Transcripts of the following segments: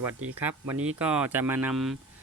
สวัสดีครับ วันนี้ก็จะมาน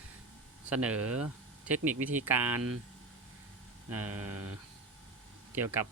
ำเสนอเทคนิควิธีการเเกี่ยวกับ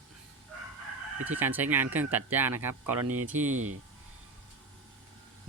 วิธีการใช้งานเครื่องตัดหญ้านะครับ กรณีที่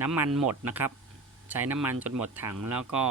น้ำมันหมดนะครับ ใช้น้ำมันจนหมดถังแล้วก็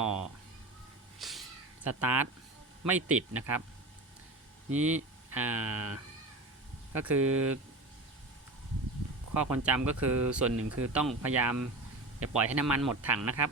สตาร์ทไม่ติดนะครับ นี้ก็คือข้อควรจำก็คือส่วนหนึ่งคือต้องพยายาม อย่าปล่อยให้น้ำมันหมดถังนะครับ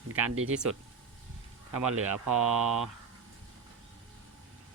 เป็นการดีที่สุด ถ้าว่าเหลือพอ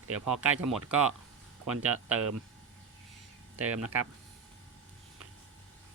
เหลือพอใกล้จะหมดก็ควรจะเติม เติมนะครับ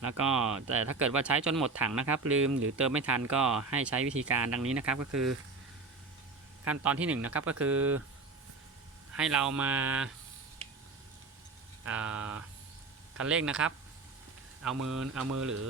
แล้วก็แต่ถ้าเกิดว่าใช้จนหมดถังนะครับ ลืมหรือเติมไม่ทันก็ให้ใช้วิธีการดังนี้นะครับก็คือ ขั้นตอนที่หนึ่งนะครับก็คือ ให้เรามาอ่าคันเร่งนะครับ เอามือเอามือหรือ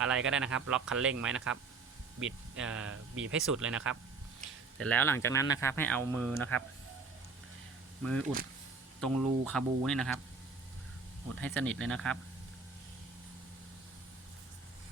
อะไรก็ได้นะครับ ล็อกคันเร่งไว้นะครับ บิดเอ่อบีบให้สุดเลยนะครับ เสร็จแล้วหลังจากนั้นนะครับให้เอามือนะครับ มืออุดตรงรูคาบูนี่นะครับ อุดให้สนิทเลยนะครับ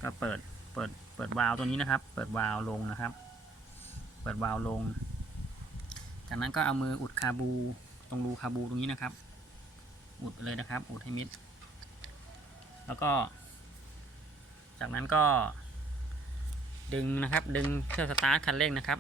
ก็เปิดเปิดเปิดวาล์วตัวนี้นะครับ เปิดวาล์วลงนะครับ เปิดวาล์วลง จากนั้นก็เอามืออุดคาบูตรงรูคาบูตรงนี้นะครับ อุดเลยนะครับ อุดให้มิด แล้วก็ จากนั้นก็ ดึงนะครับ ดึงเครื่องสตาร์ทคันเร่งนะครับ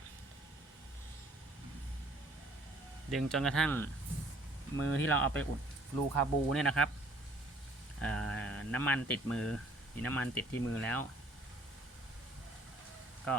ดึงจนกระทั่งมือที่เราเอาไปอุดรูคาบูเนี่ยนะครับน้ำมันติดมือ มีน้ำมันติดที่มือแล้ว ก็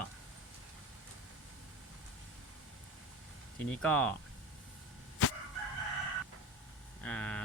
ทีนี้ก็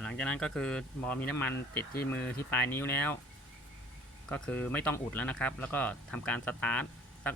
หลังจากนั้นก็คือมอมีน้ำมันติดที่มือที่ปลายนิ้วแล้ว ก็คือไม่ต้องอุดแล้วนะครับ แล้วก็ทำการสตาร์ทสัก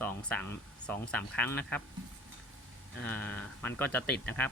สองสามสองสามครั้งนะครับมันก็จะติดนะครับ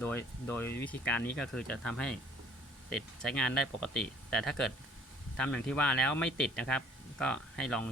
โดยโดยวิธีการนี้ก็คือจะทำให้ติดใช้งานได้ปกติ แต่ถ้าเกิดทำอย่างที่ว่าแล้วไม่ติดนะครับ ก็ให้ลอง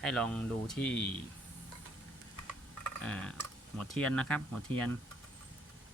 ให้ลองดูที่หัวเทียนนะครับ หัวเทียน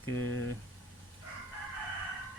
คือ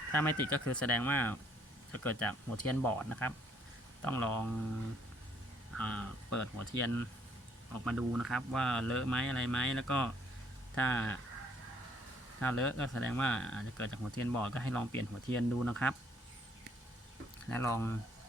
ถ้าไม่ติดก็คือแสดงว่า จะเกิดจากหัวเทียนบอดนะครับ ต้องลองอเปิดหัวเทียนออกมาดูนะครับ ว่าเลอะไหมอะไรไหมแล้วก็ถ้า ถ้าเลอะก็แสดงว่าอาจจะเกิดจากหัวเทียนบอดก็ให้ลองเปลี่ยนหัวเทียนดูนะครับ และลอง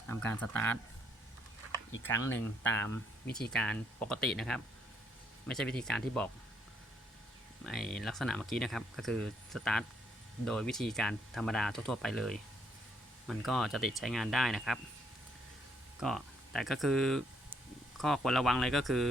ทำการสตาร์ทอีกครั้งหนึ่งตามวิธีการปกตินะครับ ไม่ใช่วิธีการที่บอกไอลักษณะเมื่อกี้นะครับ ก็คือสตาร์ทโดยวิธีการธรรมดาทั่วๆไปเลย มันก็จะติดใช้งานได้นะครับ ก็แต่ก็คือข้อควรระวังเลยก็คือ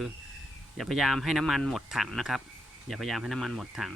อย่าพยายามให้น้ำมันหมดถังนะครับ อย่าพยายามให้น้ำมันหมดถัง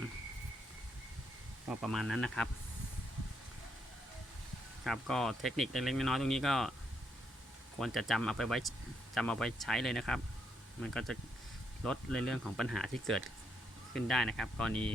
ก็ประมาณนั้นนะครับ ครับก็เทคนิคเล็กๆน้อยๆตรงนี้ก็ควรจะจำเอาไปไว้จำเอาไปใช้เลยนะครับ มันก็จะลดในเรื่องของปัญหาที่เกิดขึ้นได้นะครับ กรณี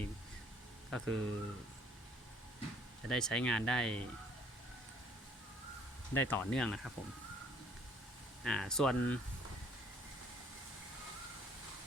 ก็คือ จะได้ใช้งานได้ ได้ต่อเนื่องนะครับผม อ่า ส่วน